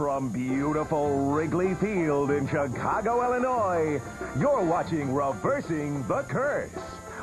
from beautiful Wrigley Field in Chicago, Illinois, you're watching Reversing the Curse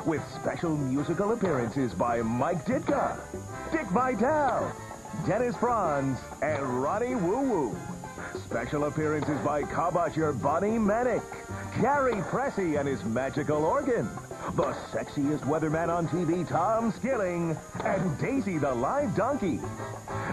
with special musical appearances by Mike Ditka, Dick Vitale, Dennis Franz, and Ronnie Woo Woo. Special appearances by Kabasher Bonnie Manic, Gary Pressy and his magical organ, the sexiest weatherman on TV, Tom Skilling, and Daisy the live donkey.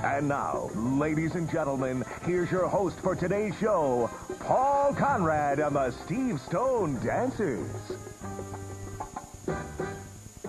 And now, ladies and gentlemen, here's your host for today's show, Paul Konrad and the Steve Stone Dancers.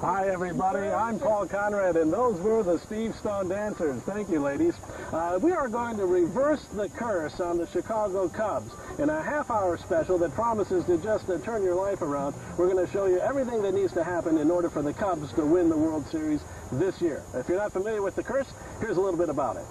Hi, everybody. I'm Paul Konrad, and those were the Steve Stone Dancers. Thank you, ladies. Uh, we are going to reverse the curse on the Chicago Cubs in a half-hour special that promises to just uh, turn your life around. We're going to show you everything that needs to happen in order for the Cubs to win the World Series this year. If you're not familiar with the curse, here's a little bit about it.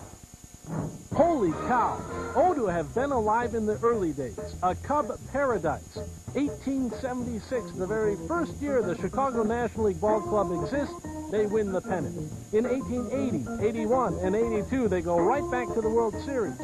Holy cow! Oh, to have been alive in the early days. A Cub paradise. 1876, the very first year the Chicago National League Ball Club exists, they win the pennant. In 1880, 81, and 82, they go right back to the World Series.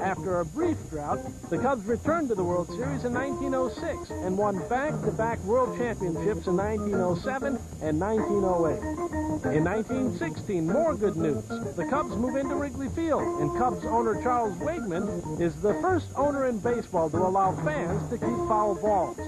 After a brief drought, the Cubs returned to the World Series in 1906 and won back-to-back World Championships in 1907 and 1908. In 1916, more good news. The Cubs move into Wrigley Field, and Cubs owner Charles Weeghman is the first owner in baseball to allow fans to keep foul balls.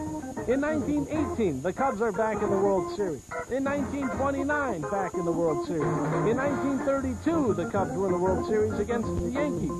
In 1918, the Cubs are back in the World Series. In 1929, back in the World Series. In 1932, the Cubs win the World Series against the Yankees.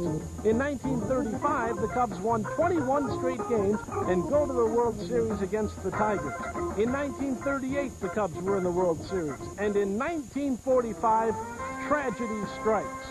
In 1935, the Cubs won 21 straight games and go to the World Series against the Tigers. In 1938, the Cubs were in the World Series. And in 1945, tragedy strikes.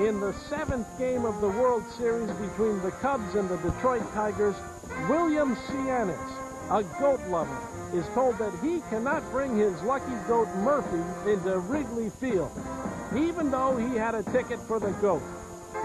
In the seventh game of the World Series between the Cubs and the Detroit Tigers, William Sianis, a goat lover, is told that he cannot bring his lucky goat Murphy into Wrigley Field, even though he had a ticket for the goat.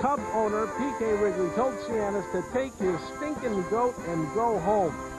Cub owner P.K. Wrigley told Sianis to take his stinking goat and go home.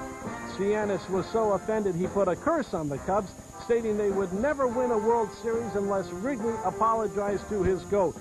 Sianis was so offended he put a curse on the Cubs, stating they would never win a World Series unless Wrigley apologized to his goat.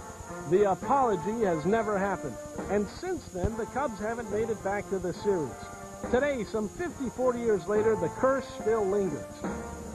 The apology has never happened, and since then, the Cubs haven't made it back to the series. Today, some 50, 40 years later, the curse still lingers.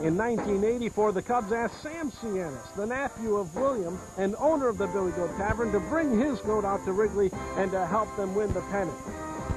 In 1984, the Cubs asked Sam Sianis, the nephew of William and owner of the Billy Goat Tavern, to bring his goat out to Wrigley and to help them win the pennant.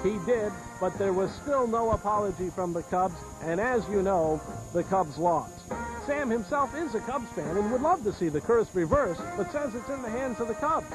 He did, but there was still no apology from the Cubs, and as you know, the Cubs lost. Sam himself is a Cubs fan and would love to see the curse reversed, but says it's in the hands of the Cubs.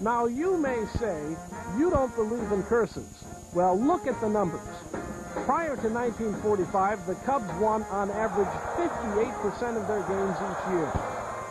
Now, you may say you don't believe in curses. Well, look at the numbers. Prior to 1945, the Cubs won on average 58% of their games each year.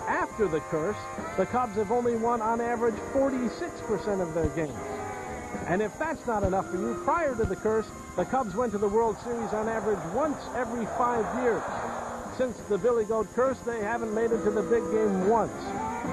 After the curse, the Cubs have only won on average 46% of their games. And if that's not enough for you, prior to the curse, the Cubs went to the World Series on average once every five years. Since the Billy Goat curse, they haven't made it to the big game once.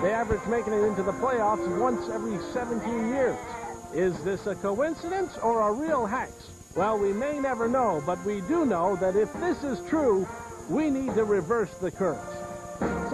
They average making it into the playoffs once every 17 years. Is this a coincidence or a real hex? Well, we may never know, but we do know that if this is true, we need to reverse the curse.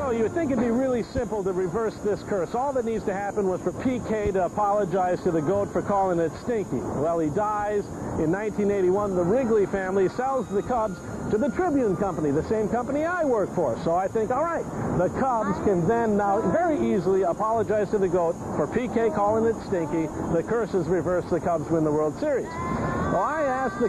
So you would think it'd be really simple to reverse this curse. All that needs to happen was for PK to apologize to the goat for calling it stinky. Well, he dies. In 1981, the Wrigley family sells the Cubs to the Tribune Company, the same company I work for. So I think, all right, the Cubs can then now very easily apologize to the GOAT for PK calling it stinky. The curse is reversed. The Cubs win the World Series. Well, I asked the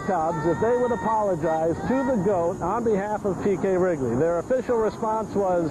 Cubs if they would apologize to the GOAT on behalf of PK Wrigley. Their official response was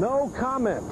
no comment.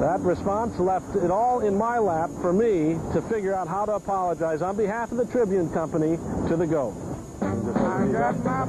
That response left it all in my lap for me to figure out how to apologize on behalf of the Tribune Company to the GOAT. I got my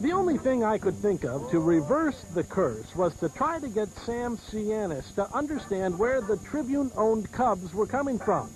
The only thing I could think of to reverse the curse was to try to get Sam Sianis to understand where the Tribune-owned Cubs were coming from.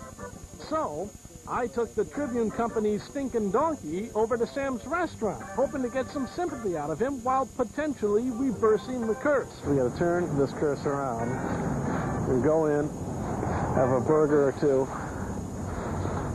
So, I took the Tribune Company's stinking donkey over to Sam's restaurant, hoping to get some sympathy out of him while potentially reversing the curse. We got to turn this curse around. We go in, have a burger or two,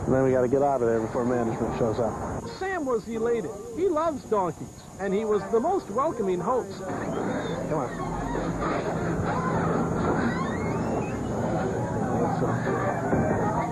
and then we got to get out of there before management shows up. Sam was elated. He loves donkeys, and he was the most welcoming host. Come on.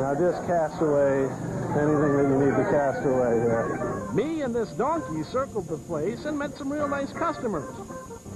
Now just cast away anything that you need to cast away here. Me and this donkey circled the place and met some real nice customers.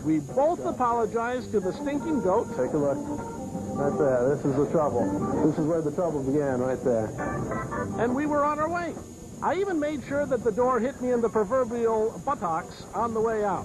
We both apologized to the stinking goat. Take a look. Right there. This is the trouble. This is where the trouble began, right there. and we were on our way. I even made sure that the door hit me in the proverbial buttocks on the way out.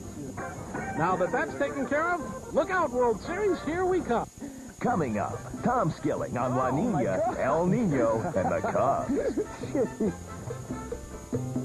Now that that's taken care of, look out, World Series, here we come. Coming up, Tom Skilling on La oh, Nina, El Nino, and the Cubs.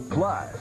Plus,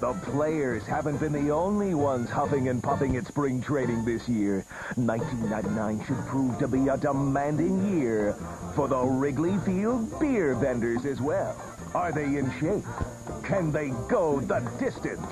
the players haven't been the only ones huffing and puffing at spring training this year. 1999 should prove to be a demanding year for the Wrigley Field beer vendors as well. Are they in shape? Can they go the distance?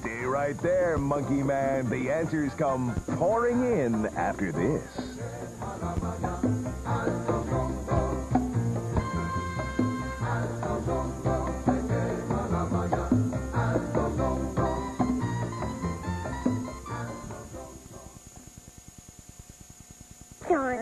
Stay right there, Monkey Man. The answers come pouring in after this.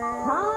Mommy!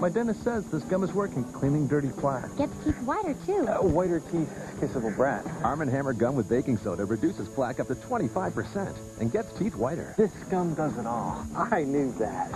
My dentist says this gum is working, cleaning dirty plaque. Gets teeth whiter, too. Uh, whiter teeth, kissable brat. Arm & Hammer gum with baking soda reduces plaque up to 25% and gets teeth whiter. This gum does it all. I knew that.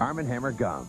Arm & Hammer gum.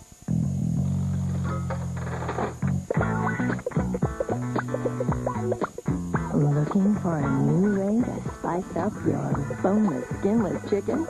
Looking for a new way to spice up your boneless, skinless chicken?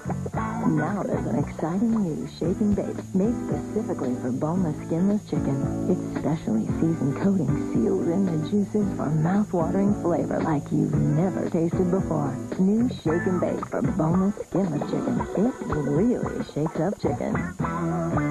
Now there's an exciting new shake and bake made specifically for boneless, skinless chicken. Its specially seasoned coating seals in the juices for mouth-watering flavor like you've never tasted before. New shake and bake for boneless, skinless chicken. It really shakes up chicken.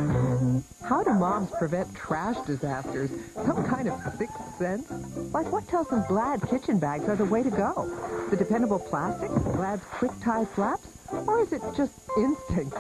How do moms prevent trash disasters? Some kind of sixth sense? Like what tells them Glad kitchen bags are the way to go? The dependable plastic? Glad's quick tie flaps? Or is it just instinct?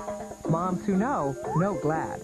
Moms who know, know Glad.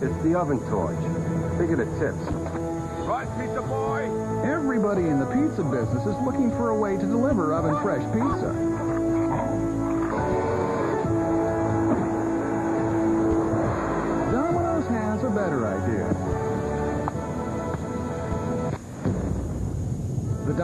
It's the oven torch. Think of the tips. Right, pizza boy. Everybody in the pizza business is looking for a way to deliver oven fresh pizza.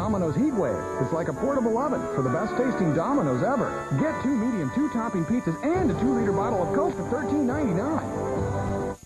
Domino's Heat Wave is like a portable oven for the best tasting Domino's ever. Get two medium, two topping pizzas and a two liter bottle of Coke for $13.99.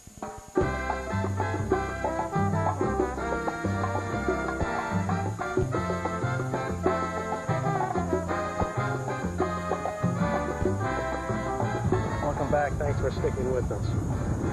Welcome back. Thanks for sticking with us.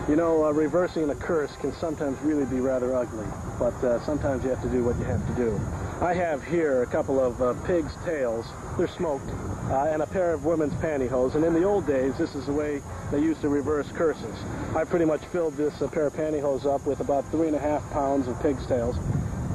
You know, uh, reversing a curse can sometimes really be rather ugly, but uh, sometimes you have to do what you have to do. I have here a couple of uh, pig's tails. They're smoked. Uh, and a pair of women's pantyhose. And in the old days, this is the way they used to reverse curses. I pretty much filled this uh, pair of pantyhose up with about three and a half pounds of pig's tails.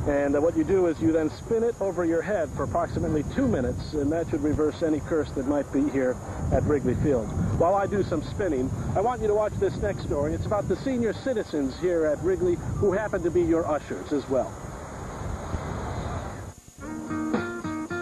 And uh, what you do is you then spin it over your head for approximately two minutes, and that should reverse any curse that might be here at Wrigley Field. While I do some spinning, I want you to watch this next story. It's about the senior citizens here at Wrigley who happen to be your ushers as well.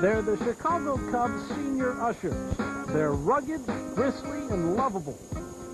They're the Chicago Cubs senior ushers. They're rugged, bristly, and lovable.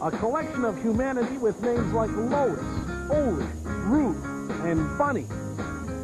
A collection of humanity with names like Lois, Ole, Ruth, and Bunny.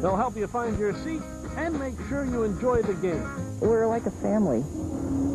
They'll help you find your seat and make sure you enjoy the game. We're like a family.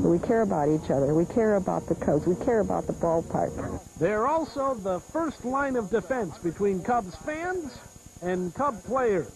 We care about each other. We care about the Cubs. We care about the ballpark. They're also the first line of defense between Cubs fans and Cub players.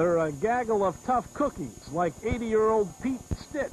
They're a gaggle of tough cookies like 80-year-old Pete Stitch.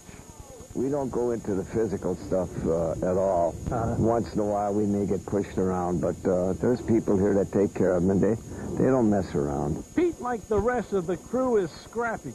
We don't go into the physical stuff uh, at all. Once in a while, we may get pushed around, but uh, there's people here that take care of them, and they, they don't mess around. Pete, like the rest of the crew, is scrappy.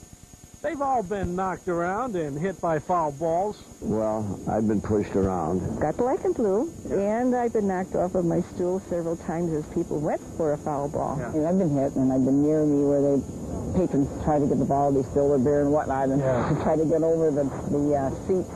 They've all been knocked around and hit by foul balls. Well, I've been pushed around. Got black and blue, and I've been knocked off of my stool several times as people went for a foul ball. And I've been hit, and I've been near me where they patrons try to get the ball, they spill their beer and whatnot, and Yeah. try to get over the, the uh, seat.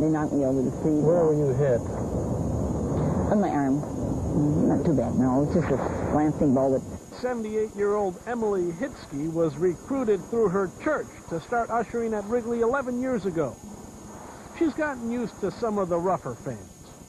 They knocked me over the seat. Where were you hit? On my arm. Not too bad, no. It's just a glancing ball that 78-year-old Emily Hitsky was recruited through her church to start ushering at Wrigley 11 years ago. She's gotten used to some of the rougher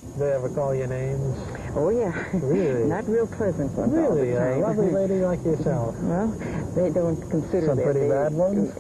fans. They ever call you names? Oh, yeah. Really? Not real pleasant ones all Really? the A lovely lady like yourself. well, they don't consider Some that pretty they- bad ones?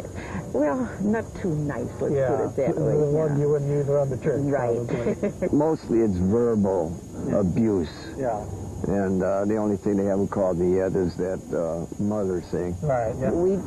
Well, not too nice, let's yeah. put it that the way. one yeah. you wouldn't use around the church. Right. Mostly it's verbal abuse. yeah. And uh, the only thing they haven't called me yet is that uh, mother thing. Right, yeah. we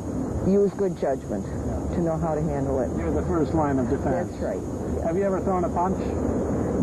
use good judgment to know how to handle it. You're the first line of defense. That's right. Have you ever thrown a punch?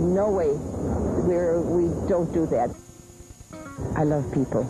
No way. We're, we don't do that. I love people.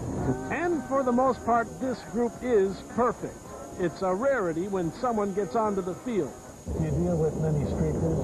And for the most part, this group is perfect. It's a rarity when someone gets onto the field. Do you deal with many streakers?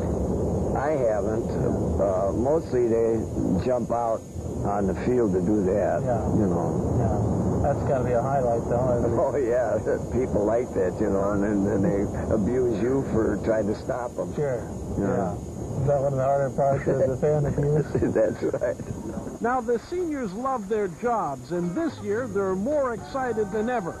I haven't. Uh, mostly they jump out on the field to do that. Yeah. You know. Yeah. That's got to be a highlight, though. Oh yeah, people like that, you know, and then, then they abuse you for trying to stop them. Sure. Yeah. Yeah. Is that one of the harder parts of the fan abuse? That's right. Now, the seniors love their jobs, and this year they're more excited than ever.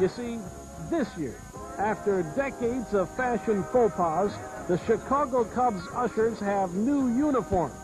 You see, this year, after decades of fashion faux pas, the Chicago Cubs ushers have new uniforms.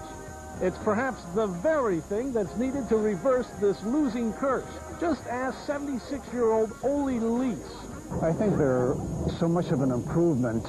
It's perhaps the very thing that's needed to reverse this losing curse. Just ask 76-year-old Ole Lease. I think they're so much of an improvement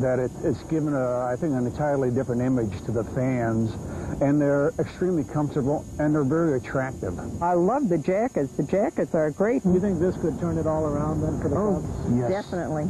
that it, it's given, a, I think, an entirely different image to the fans, and they're extremely comfortable and they're very attractive. I love the jackets. The jackets are great. You think this could turn it all around then for the Oh, Cubs? Yes. definitely.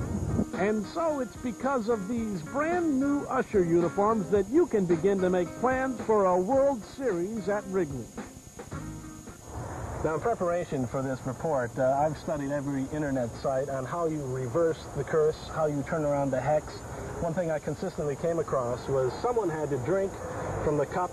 And so it's because of these brand new usher uniforms that you can begin to make plans for a World Series at Wrigley. Now, in preparation for this report, uh, I've studied every internet site on how you reverse the curse, how you turn around the hex. One thing I consistently came across was someone had to drink from the cup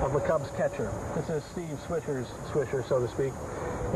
of the Cubs catcher. This is Steve Swisher's Swisher, so to speak.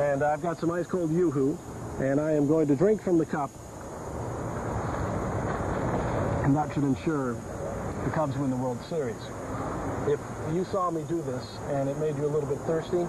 And I've got some ice cold Yoo-Hoo, and I am going to drink from the cup. And that should ensure the Cubs win the World Series. If you saw me do this and it made you a little bit thirsty,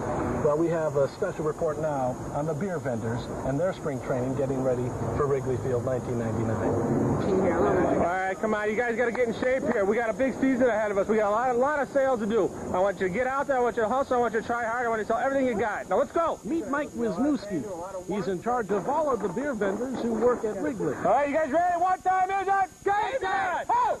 well, we have a special report now on the beer vendors and their spring training getting ready for Wrigley Field 1999. All right, come on. You guys got to get in shape here. We got a big season ahead of us. We got a lot, a lot of sales to do. I want you to get out there. I want you to hustle. I want you to try hard. I want you to sell everything you got. Now, let's go. Meet Mike Wisniewski. He's in charge of all of the beer vendors who work at Wrigley. All right, you guys ready? One time is it? Game time! Ho!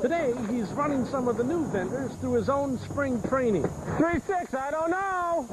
Today, he's running some of the new vendors through his own spring training. 3-6, I don't know.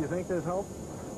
You think there's hope?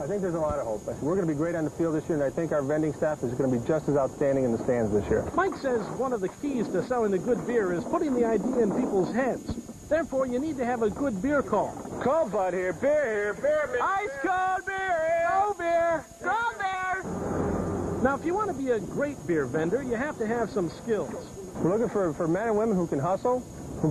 I think there's a lot of hope. We're going to be great on the field this year, and I think our vending staff is going to be just as outstanding in the stands this year. Mike says one of the keys to selling a good beer is putting the idea in people's heads. Therefore, you need to have a good beer call. Cold Bud here, beer here, beer, beer. Ice cold beer here. Cold beer. Cold beer. Now, if you want to be a great beer vendor, you have to have some skills. We're looking for, for men and women who can hustle, who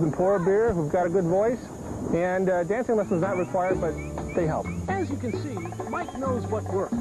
can pour a beer, who've got a good voice, and uh, dancing lessons not required, but they help. As you can see, Mike knows what works.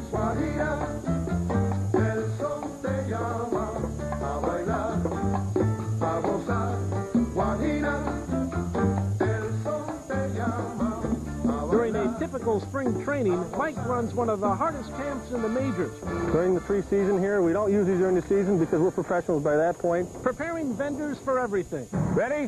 Typical spring training, Mike runs one of the hardest camps in the majors. During the pre-season here, we don't use these during the season because we're professionals by that point. Preparing vendors for everything. Ready?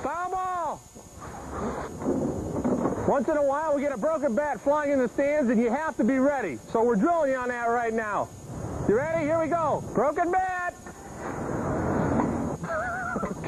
Foul ball! Once in a while, we get a broken bat flying in the stands, and you have to be ready. So we're drilling you on that right now. You ready? Here we go. Broken bat!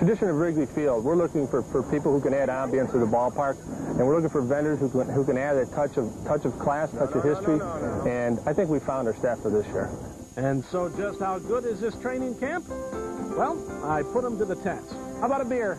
Tradition of Wrigley Field, we're looking for, for people who can add ambience to the ballpark, and we're looking for vendors who can, who can add a touch of, touch of class, touch of history, and I think we found our staff for this year. And so just how good is this training camp? Well, I put them to the test. How about a beer?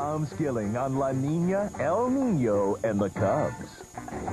Tom Skilling on La Nina, El Nino, and the Cubs.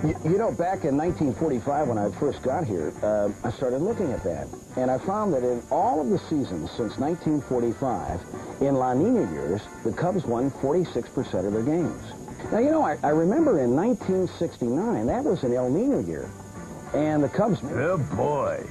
You, you, know, back in 1945 when I first got here, uh, I started looking at that. And I found that in all of the seasons since 1945, in La Nina years, the Cubs won 46% of their games. Now, you know, I, I remember in 1969, that was an El Nino year. And the Cubs... Oh, boy.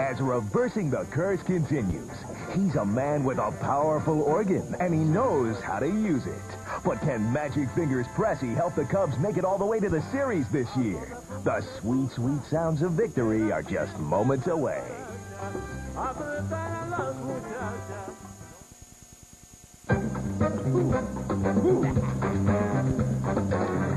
As reversing the curse continues, he's a man with a powerful organ, and he knows how to use it. But can Magic Fingers Pressy help the Cubs make it all the way to the series this year? The sweet, sweet sounds of victory are just moments away.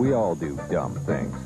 We all do dumb things.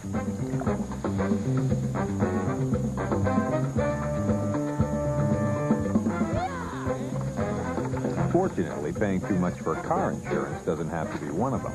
Fortunately, paying too much for car insurance doesn't have to be one of them.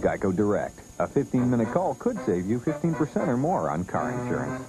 Geico Direct. A 15-minute call could save you 15% or more on car insurance.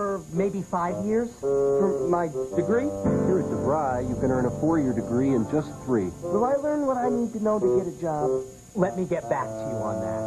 For maybe five years? For my degree? Here at DeVry, you can earn a four-year degree in just three. Will I learn what I need to know to get a job? Let me get back to you on that.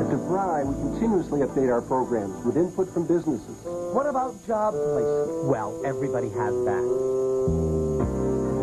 At DeVry, we continuously update our programs with input from businesses. What about job placement? Well, everybody has that.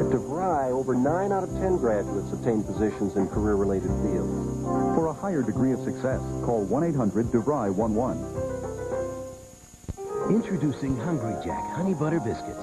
At DeVry, over 9 out of 10 graduates obtain positions in career-related fields. For a higher degree of success, call 1-800-DeVry-11. Introducing Hungry Jack Honey Butter Biscuits.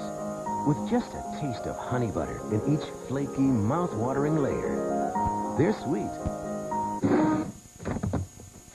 With just a taste of honey butter in each flaky, mouth-watering layer. They're sweet.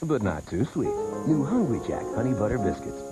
But not too sweet. New Hungry Jack Honey Butter Biscuits.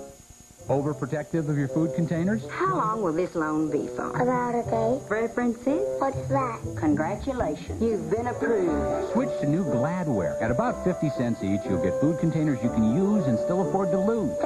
Overprotective of your food containers? How long will this loan be for? About a day. Preferences? What's that? Congratulations. You've been approved. Switch to new Gladware. At about 50 cents each, you'll get food containers you can use and still afford to lose.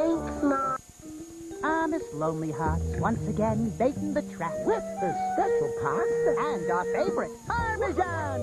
Lonely Hearts, once again baiting the trap with the special pasta and our favorite Parmesan.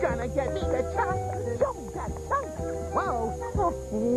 Gonna get me the chunk, chunk, that chunk. Whoa, oh,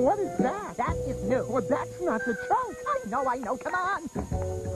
what is that? That is new. Well, that's not the chunk. I know, I know, come on.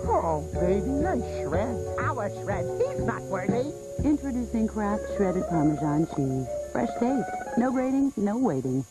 Oh, baby, nice shred. Our shred, he's not worthy. Introducing Kraft Shredded Parmesan Cheese. Fresh taste. No grating, no waiting.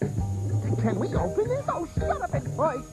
Can we open this? Oh, shut up and fight.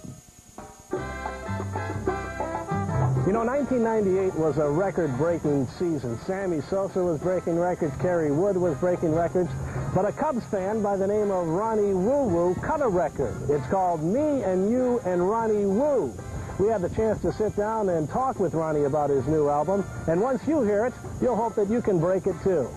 You know, 1998 was a record-breaking season. Sammy Sosa was breaking records, Kerry Wood was breaking records, but a Cubs fan by the name of Ronnie Woo Woo cut a record. It's called Me and You and Ronnie Woo. We had the chance to sit down and talk with Ronnie about his new album, and once you hear it, you'll hope that you can break it too.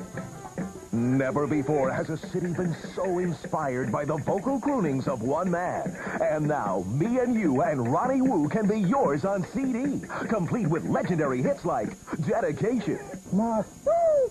Never before has a city been so inspired by the vocal croonings of one man. And now, me and you and Ronnie Woo can be yours on CD, complete with legendary hits like Dedication. Moss,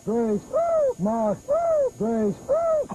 Grace, Moss, Grace,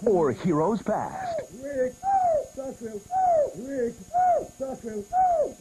or Heroes Past.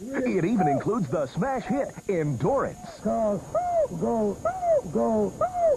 It even includes the smash hit Endurance. Go, go, go,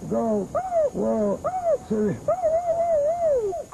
go, go.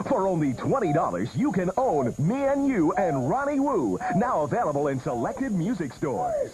For only $20, you can own Me and You and Ronnie Woo, now available in selected music stores.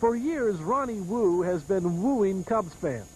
For years, Ronnie Woo has been wooing Cubs fans.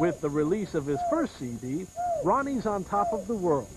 With the release of his first CD, Ronnie's on top of the world.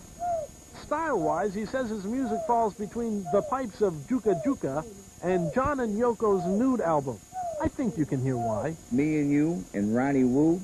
Style-wise, he says his music falls between the pipes of Juka Juka and John and Yoko's Nude album. I think you can hear why. Me and You and Ronnie Woo,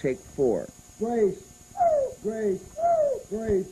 take four. Grace, Grace, Grace.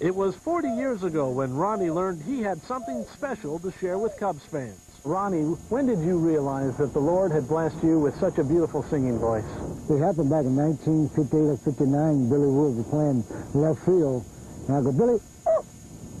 It was 40 years ago when Ronnie learned he had something special to share with Cubs fans. Ronnie, when did you realize that the Lord had blessed you with such a beautiful singing voice? It happened back in 1958 or 59. Billy Wood was playing left field. And I go, Billy,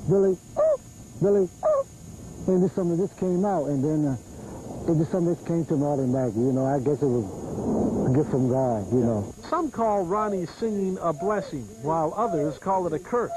Billy, oh, Billy, oh. And this something just came out. And then uh, it just something just came to me automatically. You know, I guess it was a gift from God, you know. Some call Ronnie's singing a blessing, while others call it a curse.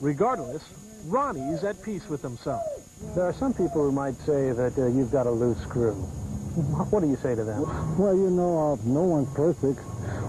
Regardless, Ronnie's at peace with himself. There are some people who might say that uh, you've got a loose screw. What do you say to them? Well, you know, uh, no one's perfect.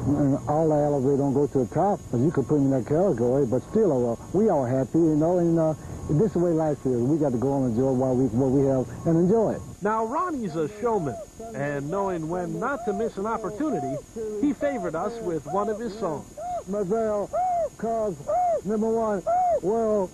And all the elevator don't go to the top. But you could put me in that category, but still, uh, we all happy, you know, and uh, this is the way life is. We got to go on and enjoy what we, what we have and enjoy it. Now, Ronnie's a showman, and knowing when not to miss an opportunity, he favored us with one of his songs. Mazzell, Cubs, number one, World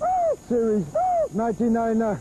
Series, 1999.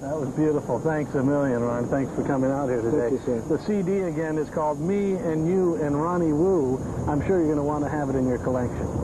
That was beautiful. Thanks a million, Ron. Thanks for coming out here today. Thank you. The CD again is called Me and You and Ronnie Woo. I'm sure you're going to want to have it in your collection.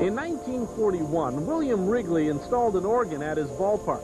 In 1941, William Wrigley installed an organ at his ballpark,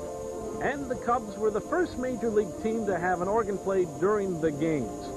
and the Cubs were the first major league team to have an organ played during the games.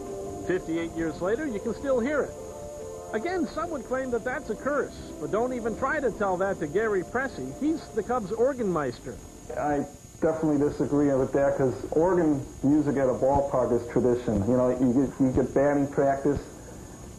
58 years later, you can still hear it. Again, some would claim that that's a curse, but don't even try to tell that to Gary Pressy. He's the Cubs organmeister. I definitely disagree with that because organ music at a ballpark is tradition. You know, you get, you get batting practice,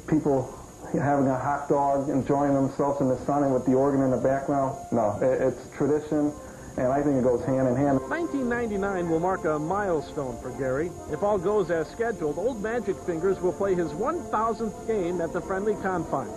people having a hot dog, enjoying themselves in the sun and with the organ in the background. No, it, it's tradition, and I think it goes hand in hand. 1999 will mark a milestone for Gary. If all goes as scheduled, Old Magic Fingers will play his 1,000th game at the friendly confines.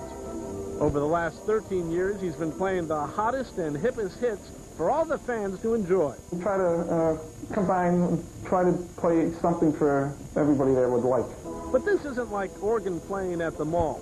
Over the last 13 years, he's been playing the hottest and hippest hits for all the fans to enjoy. Try to uh, combine, try to play something for everybody that would like. But this isn't like organ playing at the mall.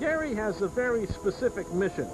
Gary has a very specific mission.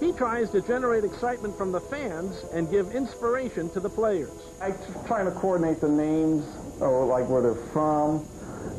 He tries to generate excitement from the fans and give inspiration to the players. I try to coordinate the names or like where they're from,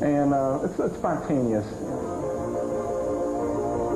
and uh, it's, it's spontaneous.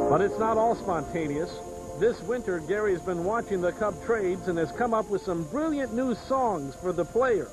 But it's not all spontaneous. This winter, Gary's been watching the Cub trades and has come up with some brilliant new songs for the players.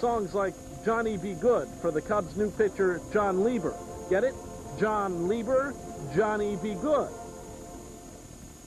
Songs like Johnny Be Good for the Cubs' new pitcher, Jon Lieber. Get it? Jon Lieber, Johnny Be Good.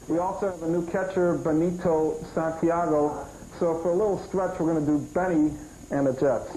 We also have a new catcher, Benito Santiago. So for a little stretch, we're going to do Benny and the Jets.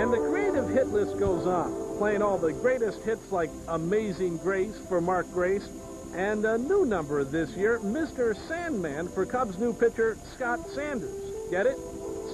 And the creative hit list goes on, playing all the greatest hits like Amazing Grace for Mark Grace, and a new number this year, Mr. Sandman for Cubs' new pitcher, Scott Sanders. Get it?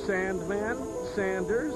Sandman, Sanders.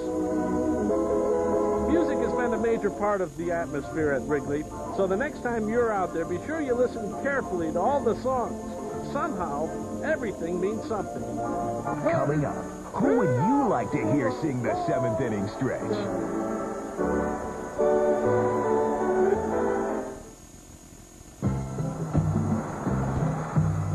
A major part of the atmosphere at Wrigley, so the next time you're out there, be sure you listen carefully to all the songs. Somehow, everything means something. Coming up, who would you like to hear sing the seventh inning stretch?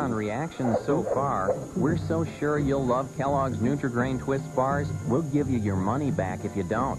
On reactions so far, we're so sure you'll love Kellogg's Nutri-Grain Twist bars, we'll give you your money back if you don't.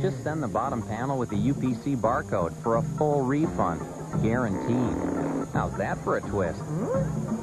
Just send the bottom panel with the UPC barcode for a full refund. Guaranteed. How's that for a twist?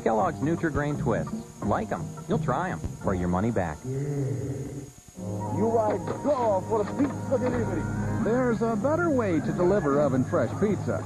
Kellogg's Nutri-Grain Twists. Like them. You'll try them. For your money back. You are go for the pizza delivery. There's a better way to deliver oven-fresh pizza.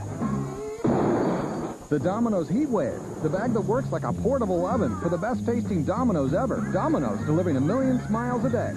The Domino's Heat Wave, the bag that works like a portable oven for the best tasting Domino's ever. Domino's delivering a million smiles a day.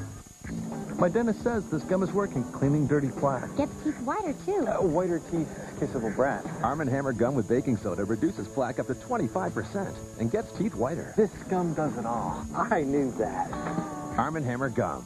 My dentist says this gum is working, cleaning dirty plaque. Gets teeth whiter, too. Uh, whiter teeth, kissable brat. Arm & Hammer gum with baking soda reduces plaque up to 25% and gets teeth whiter. This gum does it all. I knew that. Arm & Hammer gum.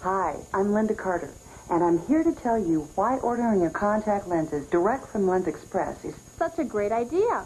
Hi, I'm Lynda Carter, and I'm here to tell you why ordering your contact lenses direct from Lens Express is Such a great idea.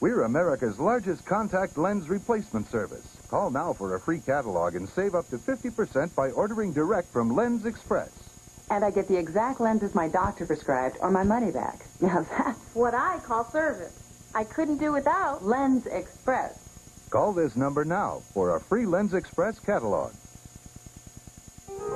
We're America's largest contact lens replacement service. Call now for a free catalog and save up to 50% by ordering direct from Lens Express. and I get the exact lenses my doctor prescribed or my money back. Now that's What I call service. I couldn't do without. Lens Express. Call this number now for a free Lens Express catalog.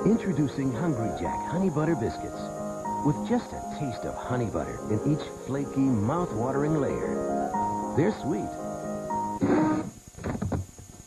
Introducing Hungry Jack Honey Butter Biscuits. With just a taste of honey butter in each flaky, mouth-watering layer. They're sweet.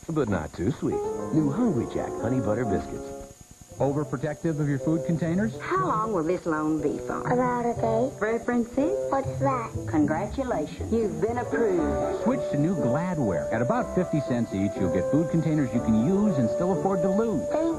But not too sweet. New Hungry Jack Honey Butter Biscuits. Overprotective of your food containers? How long will this loan be for? About a day. References? What's that? Congratulations. You've been approved. Switch to new Gladware. At about 50 cents each, you'll get food containers you can use and still afford to lose. Thanks, Mom.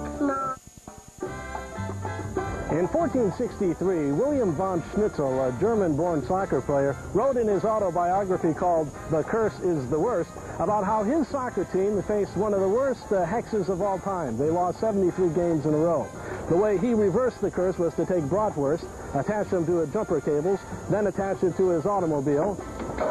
In 1463, William von Schnitzel, a German-born soccer player, wrote in his autobiography called The Curse is the Worst about how his soccer team faced one of the worst uh, hexes of all time. They lost 73 games in a row. The way he reversed the curse was to take bratwurst, attach them to jumper cables, then attach it to his automobile,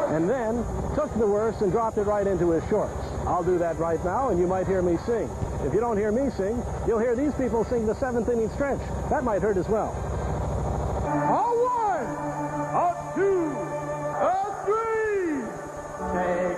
and then took the worst and dropped it right into his shorts. I'll do that right now, and you might hear me sing. If you don't hear me sing, you'll hear these people sing the seventh inning stretch. That might hurt as well. A one, a two, a three. Take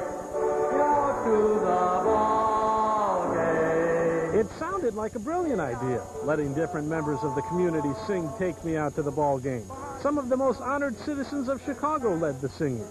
you to the ball game. It sounded like a brilliant idea, letting different members of the community sing Take Me Out to the Ball Game. Some of the most honored citizens of Chicago led the singing.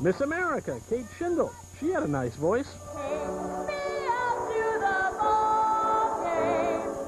Miss America, Kate Shindle, she had a nice voice.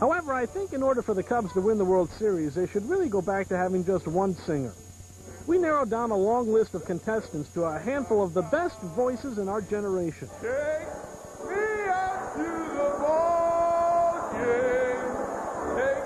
However, I think in order for the Cubs to win the World Series, they should really go back to having just one singer. We narrowed down a long list of contestants to a handful of the best voices in our generation. Take me out to the ball game. Take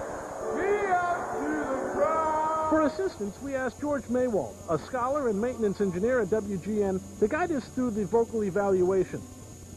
me out to the ground. For assistance, we asked George Maywald, a scholar and maintenance engineer at WGN, to guide us through the vocal evaluation.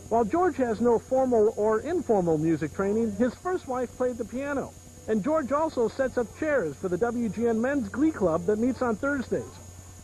While George has no formal or informal music training, his first wife played the piano. And George also sets up chairs for the WGN Men's Glee Club that meets on Thursdays.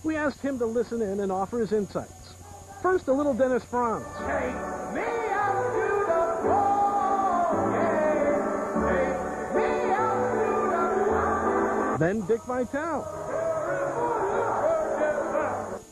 We asked him to listen in and offer his insights. First, a little Dennis Franz. Take me out to the ball game. Take me out to the Then Dick Vitale.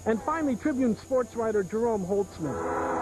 And finally, Tribune sports writer Jerome Holtzman.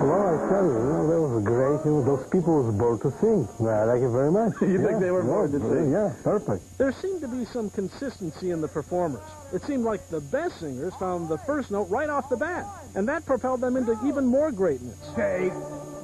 Well, I tell you, you know, that was great. You know, those people was born to sing. I like it very much. You yeah, think they were born to no, sing? Yeah, perfect. There seemed to be some consistency in the performers. It seemed like the best singers found the first note right off the bat, and that propelled them into even more greatness. Take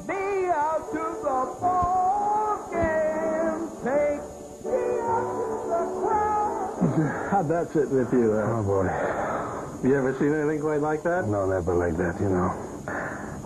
me out to the ball game. Take me out to the crowd. How'd that sit with you? Uh, Oh, boy. Have you ever seen anything quite like that? No, never like that, you know.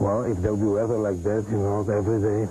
Well, if there'll be weather like that, you know, every day,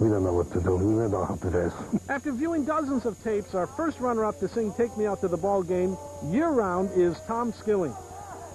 we don't know what to do. We don't know how to dress. After viewing dozens of tapes, our first runner-up to sing Take Me Out to the Ball Game year-round is Tom Skilling.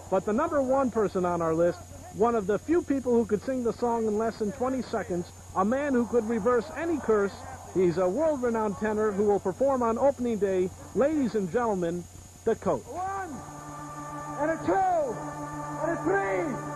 But the number one person on our list, one of the few people who could sing the song in less than 20 seconds, a man who could reverse any curse, he's a world-renowned tenor who will perform on opening day. Ladies and gentlemen, the coach. One and a two and a three.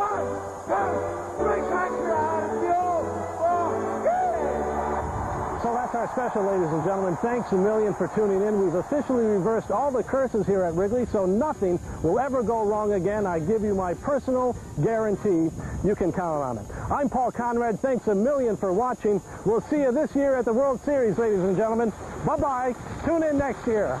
Special, ladies and gentlemen. Thanks a million for tuning in. We've officially reversed all the curses here at Wrigley, so nothing will ever go wrong again. I give you my personal guarantee. You can count on it. I'm Paul Konrad. Thanks a million for watching. We'll see you this year at the World Series, ladies and gentlemen. Bye-bye. Tune in next year.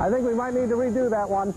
I think we might need to redo that one.